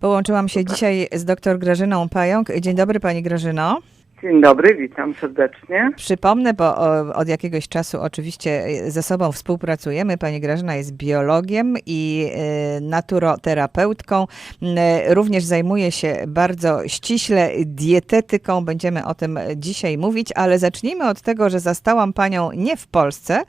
Połączyłam się dzisiaj z dr Grażyną Pająk. Dzień dobry Pani Grażyno. Dzień dobry, witam serdecznie. Przypomnę, bo od jakiegoś czasu oczywiście ze sobą współpracujemy. Pani Grażyna jest biologiem i y, naturoterapeutką. Y, również zajmuje się bardzo ściśle dietetyką. Będziemy o tym dzisiaj mówić, ale zacznijmy od tego, że zastałam Panią nie w Polsce,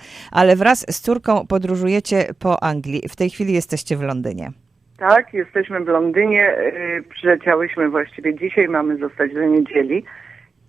ale wraz z córką podróżujecie po Anglii. W tej chwili jesteście w Londynie. Tak, jesteśmy w Londynie. y, Przyleciałyśmy właściwie dzisiaj, mamy zostać do niedzieli.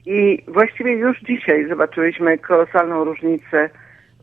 I właściwie już dzisiaj zobaczyłyśmy kolosalną różnicę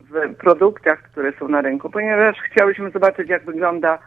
w produktach, które są na rynku, ponieważ chciałyśmy zobaczyć, jak wygląda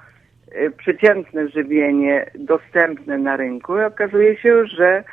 y, przeciętne żywienie dostępne na rynku i okazuje się, że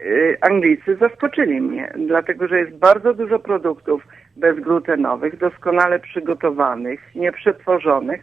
y, Anglicy zaskoczyli mnie, dlatego że jest bardzo dużo produktów bezglutenowych, doskonale przygotowanych, nieprzetworzonych,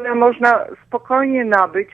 które można spokojnie nabyć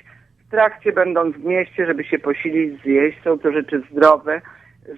w trakcie będąc w mieście, żeby się posilić, zjeść. Są to rzeczy zdrowe,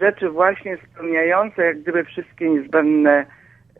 rzeczy właśnie spełniające jak gdyby wszystkie niezbędne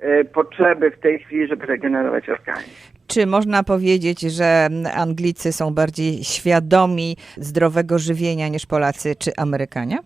e, potrzeby w tej chwili, żeby regenerować organizm. Czy można powiedzieć, że Anglicy są bardziej świadomi zdrowego żywienia niż Polacy czy Amerykanie?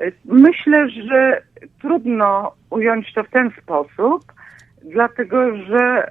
E, Myślę, że trudno ująć to w ten sposób, dlatego że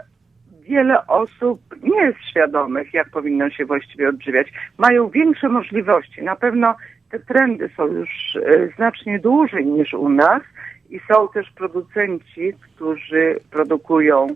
wiele osób nie jest świadomych, jak powinno się właściwie odżywiać. Mają większe możliwości. Na pewno te trendy są już e, znacznie dłużej niż u nas i są też producenci, którzy produkują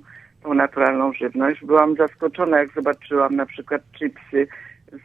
tą naturalną żywność. Byłam zaskoczona, jak zobaczyłam na przykład chipsy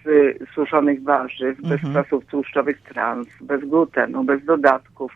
z suszonych warzyw, bez kwasów tłuszczowych trans, bez glutenu, bez dodatków.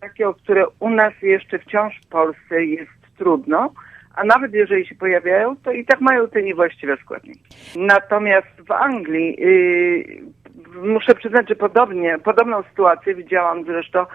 Takie, o które u nas jeszcze wciąż w Polsce jest trudno, a nawet jeżeli się pojawiają, to i tak mają te niewłaściwe składniki. Natomiast w Anglii yy, muszę przyznać, że podobnie, podobną sytuację widziałam zresztą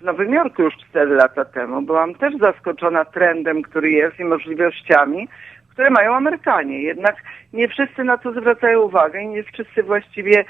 w Nowym Jorku już 4 lata temu. Byłam też zaskoczona trendem, który jest i możliwościami, które mają Amerykanie. Jednak nie wszyscy na to zwracają uwagę i nie wszyscy właściwie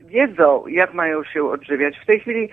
wiedzą, jak mają się odżywiać. W tej chwili,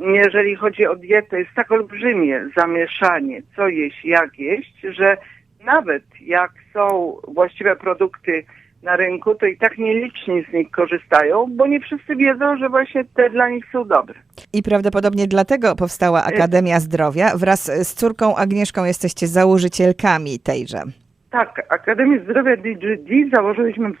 jeżeli chodzi o dietę, jest tak olbrzymie zamieszanie, co jeść, jak jeść, że nawet jak są właściwe produkty na rynku, to i tak nieliczni z nich korzystają, bo nie wszyscy wiedzą, że właśnie te dla nich są dobre. I prawdopodobnie dlatego powstała Akademia Zdrowia. Wraz z córką Agnieszką jesteście założycielkami tejże. Tak, Akademię Zdrowia DGD założyliśmy w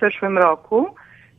zeszłym roku.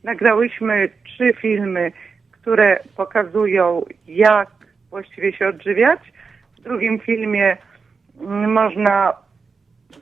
Nagrałyśmy trzy filmy, które pokazują, jak właściwie się odżywiać. W drugim filmie mm, można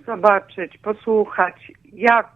zobaczyć, posłuchać, jak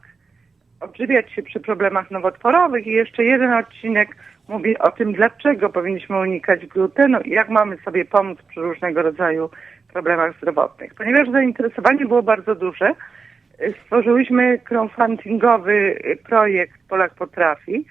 odżywiać się przy problemach nowotworowych i jeszcze jeden odcinek mówi o tym, dlaczego powinniśmy unikać glutenu i jak mamy sobie pomóc przy różnego rodzaju problemach zdrowotnych. Ponieważ zainteresowanie było bardzo duże, stworzyłyśmy crowdfundingowy projekt Polak Potrafi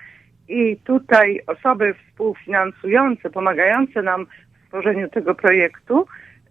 i tutaj osoby współfinansujące, pomagające nam w stworzeniu tego projektu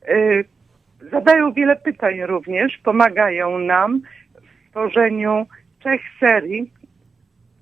y, zadają wiele pytań również, pomagają nam w stworzeniu trzech serii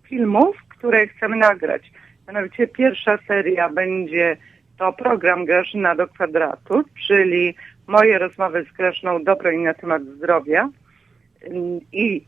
filmów, które chcemy nagrać. Mianowicie pierwsza seria będzie to program Grażyna do kwadratu, czyli moje rozmowy z Grażyną Dobroj na temat zdrowia i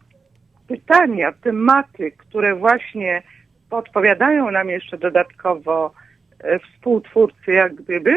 pytania, tematy, które właśnie podpowiadają nam jeszcze dodatkowo e, współtwórcy, jak gdyby,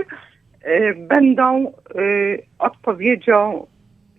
będą e, odpowiedzią,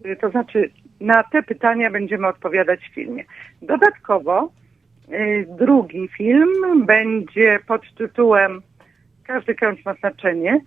e, to znaczy na te pytania będziemy odpowiadać w filmie. Dodatkowo drugi film będzie pod tytułem Każdy krąg ma znaczenie.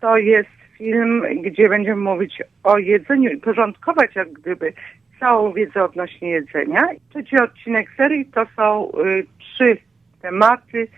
To jest film, gdzie będziemy mówić o jedzeniu i porządkować jak gdyby całą wiedzę odnośnie jedzenia. Trzeci odcinek serii to są y, trzy tematy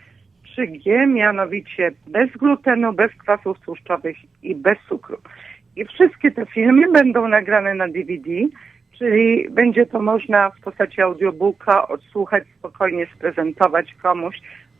3G, mianowicie bez glutenu, bez kwasów tłuszczowych i bez cukru. I wszystkie te filmy będą nagrane na DVD, czyli będzie to można w postaci audiobooka odsłuchać, spokojnie sprezentować komuś.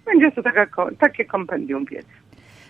Będzie to taka, takie kompendium wiedzy.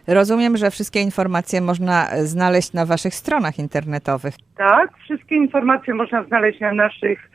Rozumiem, że wszystkie informacje można znaleźć na waszych stronach internetowych. Tak, wszystkie informacje można znaleźć na naszych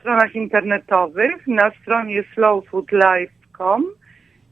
stronach internetowych, na stronie slowfoodlife.com,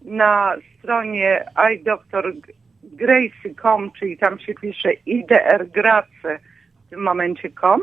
na stronie idrgracy.com, czyli tam się pisze idrgrace w tym momencie.com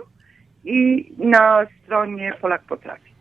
i na stronie Polak Potrafi.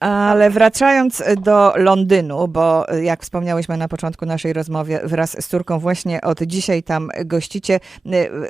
Ale wracając do Londynu, bo jak wspomniałyśmy na początku naszej rozmowy, wraz z córką właśnie od dzisiaj tam gościcie,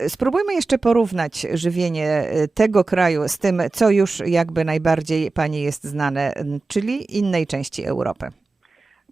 spróbujmy jeszcze porównać żywienie tego kraju z tym, co już jakby najbardziej Pani jest znane, czyli innej części Europy.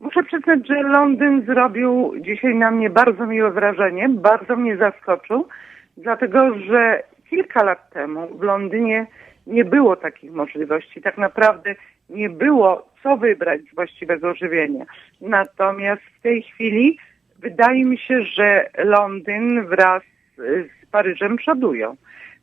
Muszę przyznać, że Londyn zrobił dzisiaj na mnie bardzo miłe wrażenie, bardzo mnie zaskoczył, dlatego że kilka lat temu w Londynie nie było takich możliwości. Tak naprawdę nie było co wybrać z właściwego żywienia. Natomiast w tej chwili wydaje mi się, że Londyn wraz z Paryżem przodują.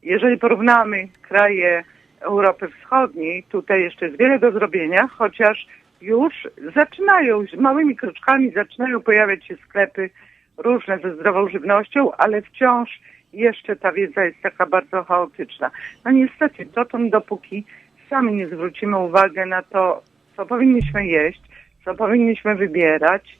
Jeżeli porównamy kraje Europy Wschodniej, tutaj jeszcze jest wiele do zrobienia, chociaż już zaczynają, małymi kroczkami zaczynają pojawiać się sklepy różne ze zdrową żywnością, ale wciąż jeszcze ta wiedza jest taka bardzo chaotyczna. No niestety, dotąd dopóki sami nie zwrócimy uwagi na to, co powinniśmy jeść, co powinniśmy wybierać,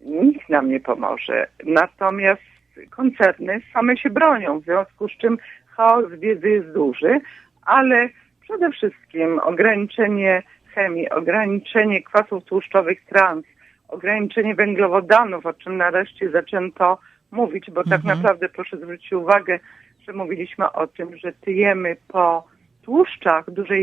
nikt nam nie pomoże. Natomiast koncerny same się bronią, w związku z czym chaos wiedzy jest duży, ale przede wszystkim ograniczenie chemii, ograniczenie kwasów tłuszczowych trans, ograniczenie węglowodanów, o czym nareszcie zaczęto mówić, bo tak naprawdę proszę zwrócić uwagę, że mówiliśmy o tym, że tyjemy po tłuszczach, dużej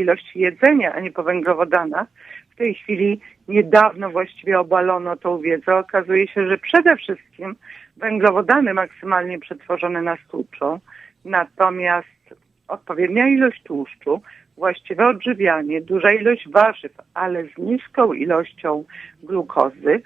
ilości jedzenia, a nie po węglowodanach. W tej chwili niedawno właściwie obalono tą wiedzę. Okazuje się, że przede wszystkim węglowodany maksymalnie przetworzone nas tłuczą, natomiast odpowiednia ilość tłuszczu, właściwe odżywianie, duża ilość warzyw, ale z niską ilością glukozy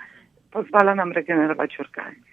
pozwala nam regenerować organizm.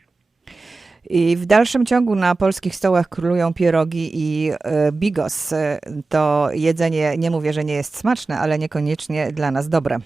I w dalszym ciągu na polskich stołach królują pierogi i e, bigos. To jedzenie, nie mówię, że nie jest smaczne, ale niekoniecznie dla nas dobre.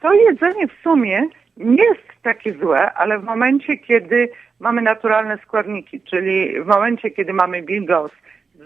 To jedzenie w sumie nie jest takie złe, ale w momencie, kiedy mamy naturalne składniki, czyli w momencie, kiedy mamy bigos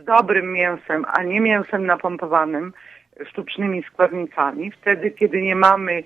z dobrym mięsem, a nie mięsem napompowanym sztucznymi składnikami, wtedy, kiedy nie mamy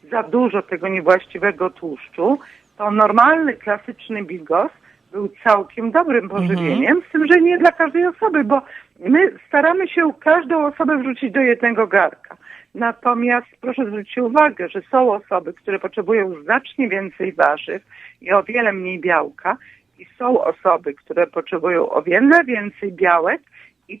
za dużo tego niewłaściwego tłuszczu, to normalny, klasyczny bigos był całkiem dobrym pożywieniem, z tym, że nie dla każdej osoby, bo my staramy się każdą osobę wrzucić do jednego garka. Natomiast proszę zwrócić uwagę, że są osoby, które potrzebują znacznie więcej warzyw i o wiele mniej białka i są osoby, które potrzebują o wiele więcej białek i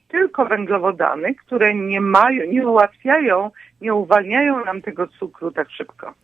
tylko węglowodany, które nie mają, nie ułatwiają, nie uwalniają nam tego cukru tak szybko.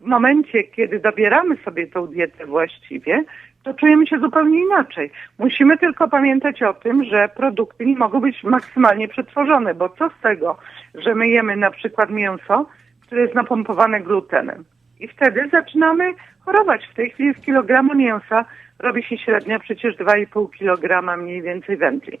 W momencie, kiedy dobieramy sobie tą dietę właściwie, to czujemy się zupełnie inaczej. Musimy tylko pamiętać o tym, że produkty nie mogą być maksymalnie przetworzone, bo co z tego, że my jemy na przykład mięso, które jest napompowane glutenem. I wtedy zaczynamy chorować. W tej chwili z kilograma mięsa robi się średnio przecież 2,5 kg mniej więcej wędlin.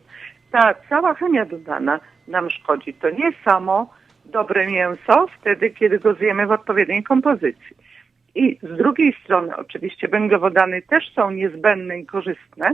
Ta cała chemia dodana nam szkodzi. To nie samo dobre mięso wtedy, kiedy go zjemy w odpowiedniej kompozycji. I z drugiej strony oczywiście węglowodany też są niezbędne i korzystne,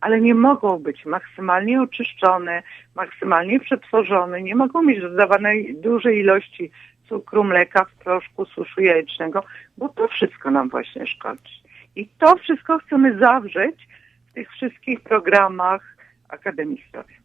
ale nie mogą być maksymalnie oczyszczone, maksymalnie przetworzone, nie mogą mieć dodawanej dużej ilości cukru, mleka, w proszku, suszu jajecznego, bo to wszystko nam właśnie szkodzi. I to wszystko chcemy zawrzeć w tych wszystkich programach Akademii Zdrowia.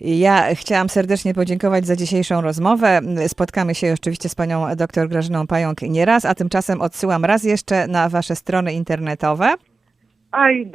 Ja chciałam serdecznie podziękować za dzisiejszą rozmowę. Spotkamy się oczywiście z panią dr Grażyną Pająk nie raz, a tymczasem odsyłam raz jeszcze na wasze strony internetowe. i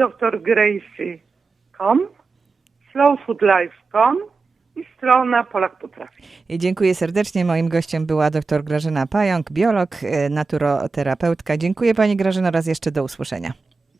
slowfoodlife.com i strona Polak Potrafi. Dziękuję serdecznie. Moim gościem była dr Grażyna Pająk, biolog, e, naturoterapeutka. Dziękuję pani Grażyno raz jeszcze do usłyszenia.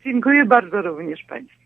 Dziękuję bardzo również Państwu.